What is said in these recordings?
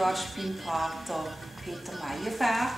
Pater Peter Meyerberg.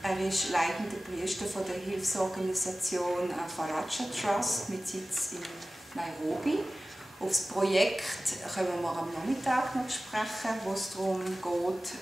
Er ist leitender Priester der Hilfsorganisation Faraja Trust mit Sitz in Nairobi. Auf das Projekt können wir am Nachmittag noch sprechen, wo es darum geht,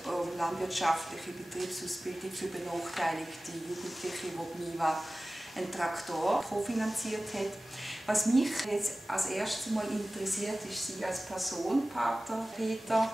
um landwirtschaftliche Betriebsausbildung für benachteiligte Jugendliche, die MIWA einen Traktor kofinanziert hat. Was mich jetzt als erstes mal interessiert, ist Sie als Person, Pater Peter.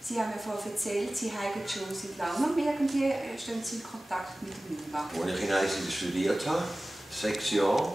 Sie haben mir vorhin erzählt, Sie haben schon seit langem irgendwie stehen Sie in Kontakt mit dem MIWA. Als ich in ICT studiert habe, sechs Jahre,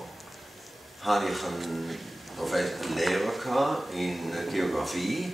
hatte ich einen einen Lehrer in Geografie,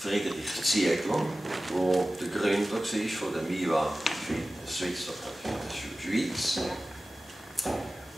Friedrich Ziegler, der der Gründer war von der MIWA Schweiz. Schweiz.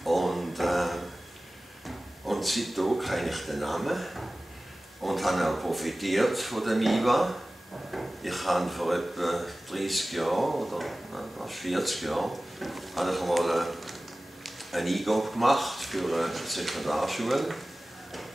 Und, äh, und seitdem kenne ich den Namen und habe auch profitiert von der MIWA. Ich habe vor etwa 30 Jahren oder fast 40 Jahren mal eine Eingabe gemacht für eine Sekundarschule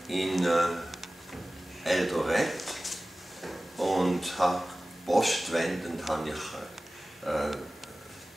in äh, Eldoret und habe postwendend habe ich äh,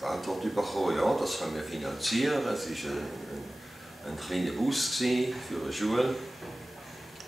die Antwort bekommen, ja, das können wir finanzieren. Es war ein, ein, kleiner Bus für eine Schule,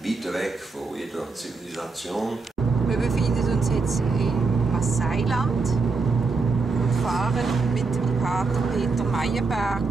weit weg von jeder Zivilisation. Wir befinden uns jetzt in Massailand und fahren mit dem Pater Peter Meyerberg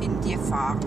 in die Farm.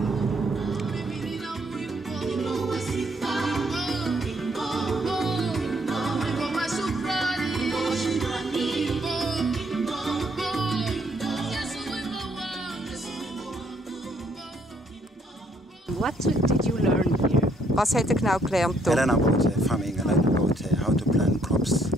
What did you learn here? Was hat er genau gelernt? I learn about farming, I learn about how to plant crops,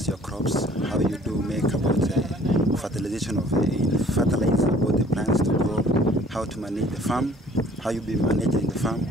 utilize your crops, how you do make about uh, fertilization of uh, fertilize about the plants to grow, how to manage the farm, how you be managing the farm,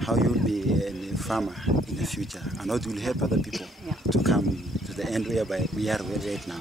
how you'll be a farmer in the future, and how it will help other people to come to the end whereby we are right now.